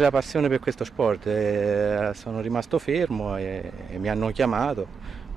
La passione per questo sport, eh, sono rimasto fermo e, e mi hanno chiamato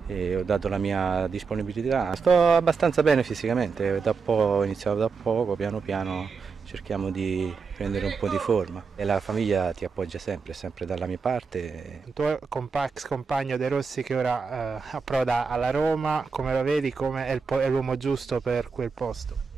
e ho dato la mia disponibilità. Sto abbastanza bene fisicamente, da ho iniziato da poco, piano piano cerchiamo di prendere un po' di forma e la famiglia ti appoggia sempre, sempre dalla mia parte. Il tuo ex compagno De Rossi che ora eh, approda alla Roma, come lo vedi, come è l'uomo giusto per quel posto?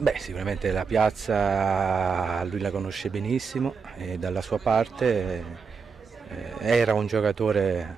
Beh, sicuramente la piazza lui la conosce benissimo e dalla sua parte eh, era un giocatore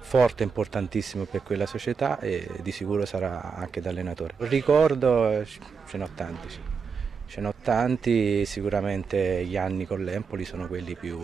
forte, importantissimo per quella società e di sicuro sarà anche da allenatore. Ricordo, ce ne ho tanti, ce ne ho tanti, sicuramente gli anni con l'Empoli sono quelli più,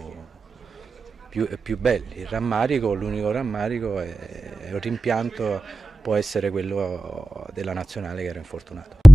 più, più belli. Il rammarico, l'unico rammarico è un rimpianto può essere quello della nazionale che era infortunato.